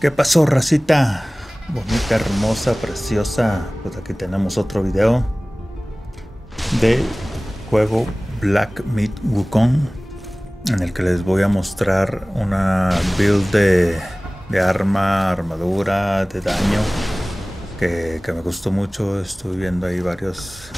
¿Qué pasó, racita? Bonita, hermosa, preciosa. Pues aquí tenemos otro video de juego Black Meat Wukong en el que les voy a mostrar una build de, arma, armadura, de daño que, me gustó mucho. Estuve viendo ahí varios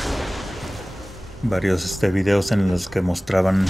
varios este, videos en los que mostraban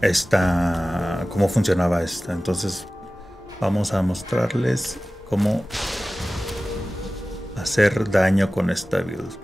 esta cómo funcionaba esta. Entonces vamos a mostrarles cómo hacer daño con esta build.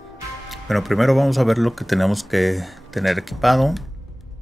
Bueno, primero vamos a ver lo que tenemos que tener equipado.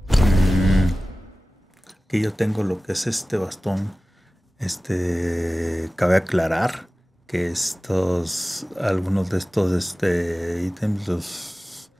Mm, aquí yo tengo lo que es este bastón. Este, cabe aclarar que estos, algunos de estos este, ítems los,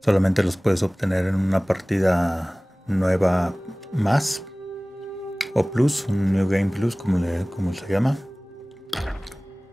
solamente los puedes obtener en una partida nueva más o Plus, un New Game Plus, como, le, como se llama.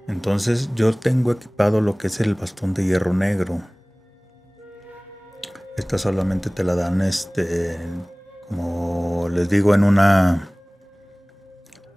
Entonces yo tengo equipado lo que es el bastón de hierro negro. Esta solamente te la dan, este, como les digo, en una,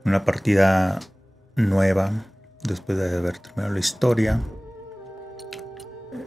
una partida nueva, después de haber terminado la historia.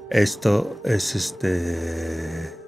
Esto es este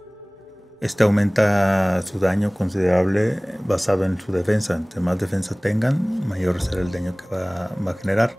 este aumenta su daño considerable basado en su defensa. Entre más defensa tengan, mayor será el daño que va, a generar.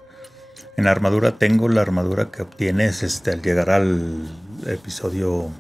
En armadura tengo la armadura que obtienes este, al llegar al episodio,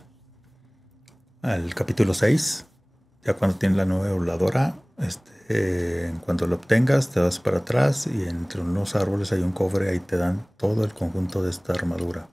al capítulo 6. Ya cuando tienes la nueva voladora, este, en cuanto lo obtengas, te vas para atrás y entre unos árboles hay un cofre, ahí te dan todo el conjunto de esta armadura.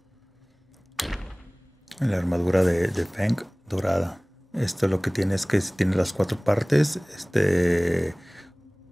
La armadura de, de Feng dorada. Esto lo que tiene es que tiene las cuatro partes. Este,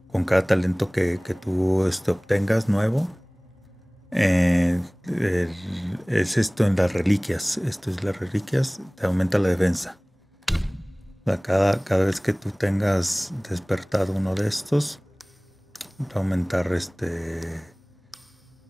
con cada talento que, tú este, obtengas nuevo. Eh, es esto en las reliquias. Esto es las reliquias. Te aumenta la defensa. cada, cada vez que tú tengas despertado uno de estos, va a aumentar este,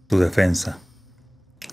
tu defensa.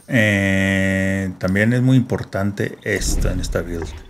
Eh, también es muy importante esto en esta build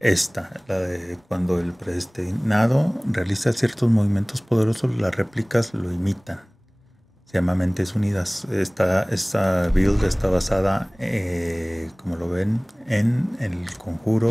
esta, la de cuando el predestinado realiza ciertos movimientos poderosos, las réplicas lo imitan. Se llama Mentes Unidas. Esta, esta build está basada, eh, como lo ven, en el conjuro.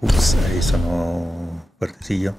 Ups, ahí sonó fuertecillo.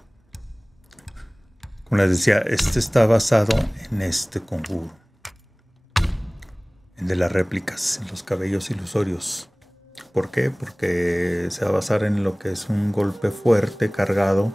Como les decía, este está basado en este conjuro. El de las réplicas, en los cabellos ilusorios. ¿Por qué? Porque se va a basar en lo que es un golpe fuerte, cargado.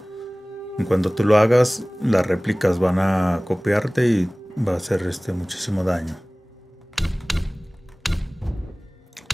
Cuando tú lo hagas, las réplicas van a copiarte y va a hacer este, muchísimo daño.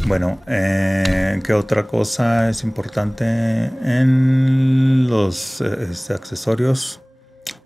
Bueno, eh, ¿qué otra cosa es importante en los este, accesorios?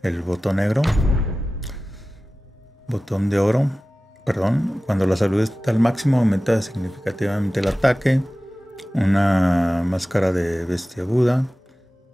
El botón negro, botón de oro, perdón, cuando la salud está al máximo aumenta significativamente el ataque una máscara de bestia aguda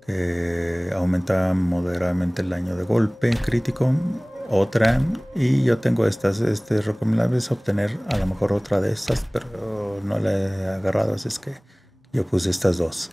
que aumenta moderadamente el daño de golpe crítico. Otra, y yo tengo estas, este es obtener a lo mejor otra de estas, pero no la he agarrado, así es que yo puse estas dos.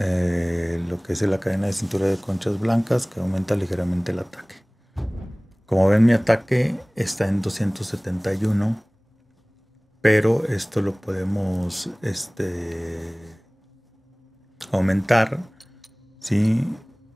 Eh, lo que es la cadena de cintura de conchas blancas que aumenta ligeramente el ataque. Como ven mi ataque está en 271 pero esto lo podemos este, aumentar si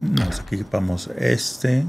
nos equipamos este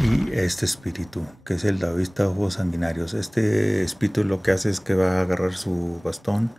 y este espíritu que es el Davidista Ojos Sanguinarios. Este espíritu lo que hace es que va a agarrar su bastón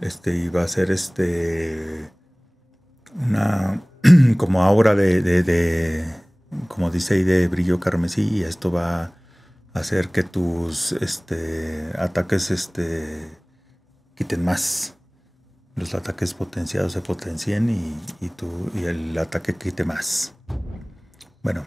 este y va a hacer este una como aura de, de como dice ahí de brillo carmesí y esto va hacer que tus este, ataques este, quiten más. Los ataques potenciados se potencien y, y el ataque quite más. Bueno,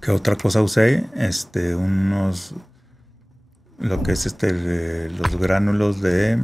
¿qué otra cosa usé? Este, unos, lo que es este, los gránulos de,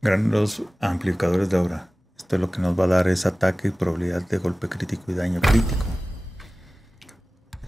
gránulos amplificadores de aura. Esto es lo que nos va a dar es ataque y probabilidad de golpe crítico y daño crítico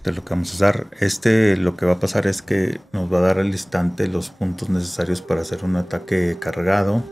de lo que vamos a usar. Este lo que va a pasar es que nos va a dar al instante los puntos necesarios para hacer un ataque cargado.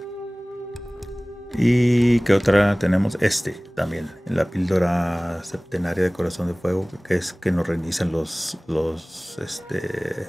Y que otra tenemos este también, la píldora septenaria de corazón de fuego, que es que nos reinician los, los, este,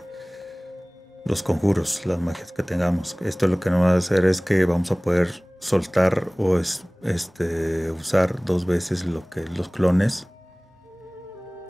los conjuros, las magias que tengamos. Esto lo que nos va a hacer es que vamos a poder soltar o este, usar dos veces lo que los clones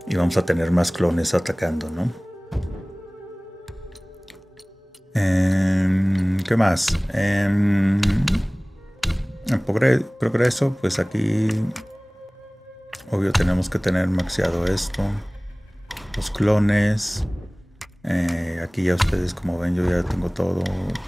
y vamos a tener más clones atacando, ¿no? Em, ¿Qué más? En, progreso, pues aquí obvio tenemos que tener maxiado esto, los clones. Eh, aquí ya ustedes como ven yo ya tengo todo,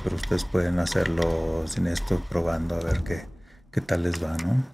pero ustedes pueden hacerlo sin esto probando a ver qué, qué tal les va, ¿no?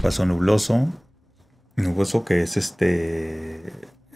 Paso nubloso, nuboso que es este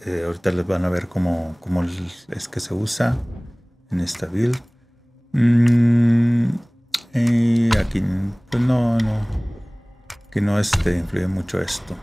eh, ahorita les van a ver cómo, cómo, es que se usa en esta build. Mm, y aquí pues no no que no este influye mucho esto.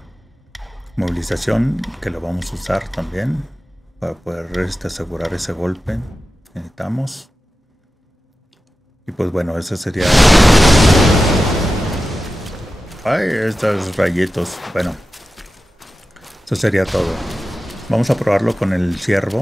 Movilización que lo vamos a usar también para poder este, asegurar ese golpe que necesitamos. Y pues bueno eso sería ay estos rayitos. Bueno eso sería todo. Vamos a probarlo con el ciervo.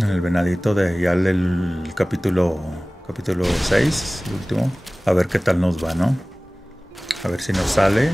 El venadito de ya el, capítulo capítulo 6, el último. A ver qué tal nos va, ¿no? A ver si nos sale.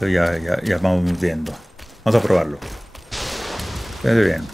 Pero ya, ya, ya vamos viendo. Vamos a probarlo. Muy bien.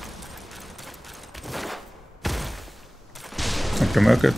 Lo primero que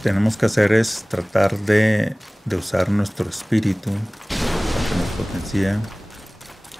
tenemos que hacer es tratar de, de usar nuestro espíritu para que nos potencie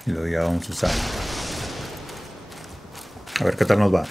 y lo vamos a usar. A ver qué tal nos va.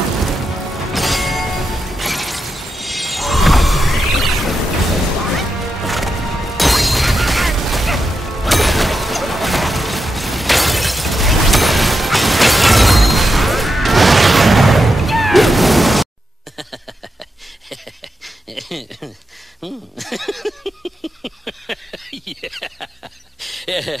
What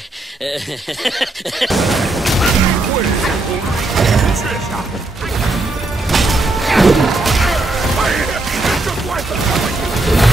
is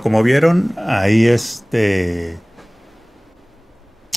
Como vieron, ahí este.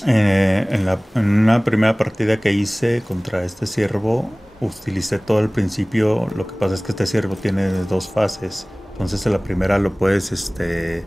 Eh, en, la, una primera partida que hice contra este ciervo, utilicé todo el principio. Lo que pasa es que este ciervo tiene dos fases. Entonces, en la primera lo puedes este,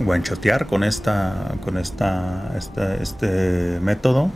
guanchotear con esta. con esta. este, método.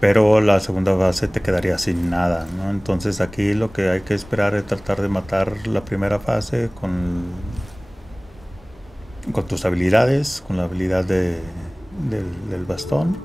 Pero la segunda fase te quedaría sin nada. Entonces aquí lo que hay que esperar es tratar de matar la primera fase con con tus habilidades, con la habilidad de, del, bastón,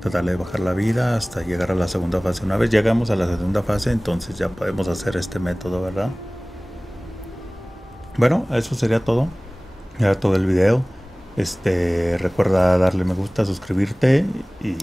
tratarle de bajar la vida hasta llegar a la segunda fase. Una vez llegamos a la segunda fase, entonces ya podemos hacer este método, ¿verdad? Bueno, eso sería todo. Ya todo el video. Este, recuerda darle me gusta, suscribirte y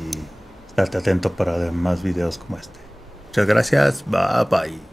estarte atento para más videos como este. Muchas gracias. Bye bye.